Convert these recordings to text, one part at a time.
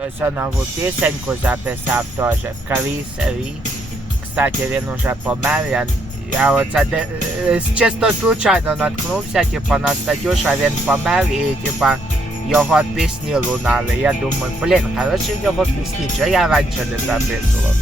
Ось нову пісеньку записав теж. Карісері. Кстати, він уже помер. Я, оце де, е, чисто случайно наткнувся, типу, на статтю, що він помер і типу, його пісні лунали. Я думаю, блін, хороші його пісні, чого я раніше не записував.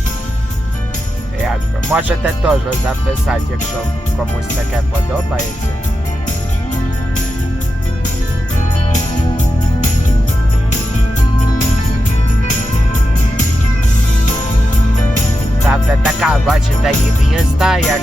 Якби. Можете теж записати, якщо комусь таке подобається. Їзда, як,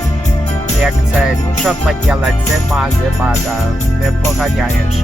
як це, ну що поділать, зима, зима, да, не поганяєш.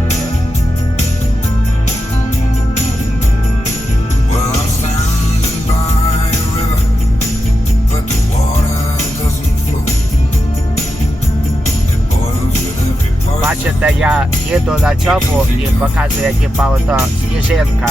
Бачите, я їду на цьому і показує, типа, ото сніжинка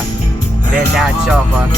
біля цього.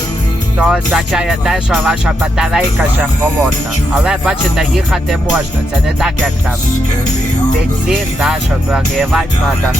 То означає те, що ваша батарейка ще холодна. Але бачите, їхати можна. Це не так, як там бензин, да, що прогрівати треба.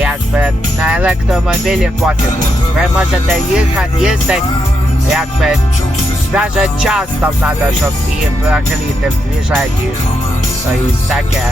Якби на електромобілі пофігу. Ви можете їхати, їздити, якби навіть часто треба, щоб її прогріти в движенні. То і таке.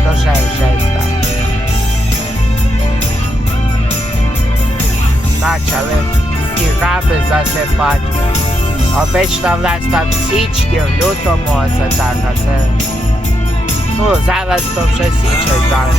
Погода, конечно, жесть, жесть, да. Начали снігами засипати. Обично в нас там в січні, в лютому це так, а це. Ну, зараз то вже січень, так.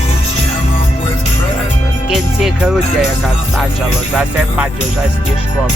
В кінці грудня якраз почало засипати вже сніжком.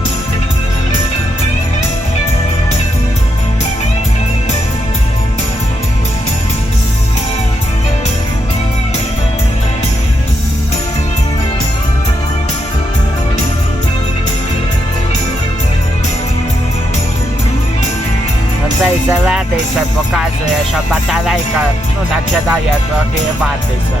Оцей зелений це показує, що батарейка ну, починає прогріватися.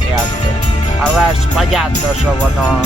Якби. Але ж понятно, що воно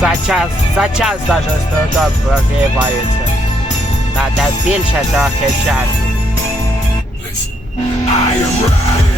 за час, за час навіть з трудом прогрівається. Треба більше трохи часу. I am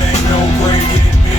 ain't no breaking me.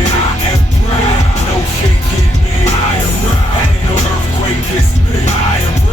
Me. I am am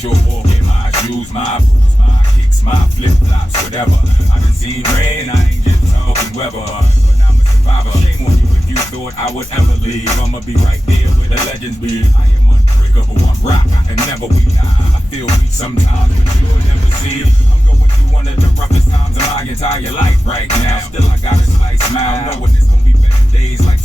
short walk in my shoes, my boots, my kicks, my flip flops, whatever. I done seen rain, I ain't just talking weather. But I'm a survivor. Shame on you if you thought I would ever leave. I'ma be right there where the legends be. I am unbreakable, I'm rock, can never nah. I feel weak sometimes, but you'll never see. I'm going through one of the roughest times of my entire life right now. Still, I got a slight smile, knowing it's gonna be better days like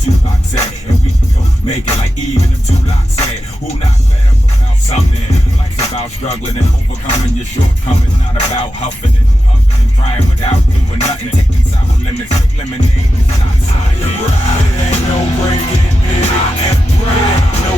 Tupac said. And we can go make it like even if locks said. Who not better about something? Life's about struggling and overcoming your shortcomings, not about huffing and puffing and crying without doing nothing. Taking sour limits, lemonade, it's not something. I am right, it ain't no breaking me. I am right, no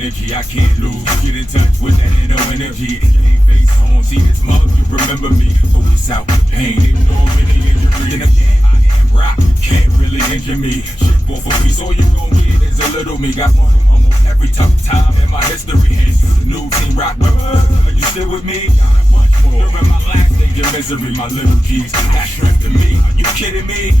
energy I can't lose. Get in touch with that inner energy. Can't face home, see this mug, you remember me. Focus out the pain, ignore any injury. Then again, I am rock, can't really injure me. Shit for for peace, all you gon' get is a little me. Got one of almost every tough time in my history. Hence, the new team rock. Are uh, you still with me? Got a bunch more. During my last stage of misery, my little G's got strength to me. Are you kidding me?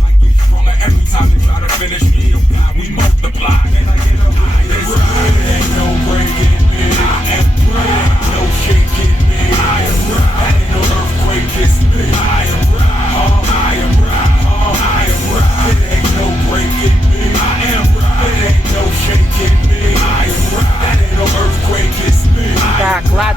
I get stronger every time they try to finish me. Oh we multiply. Then I get a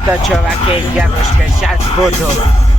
to človek, ja možka.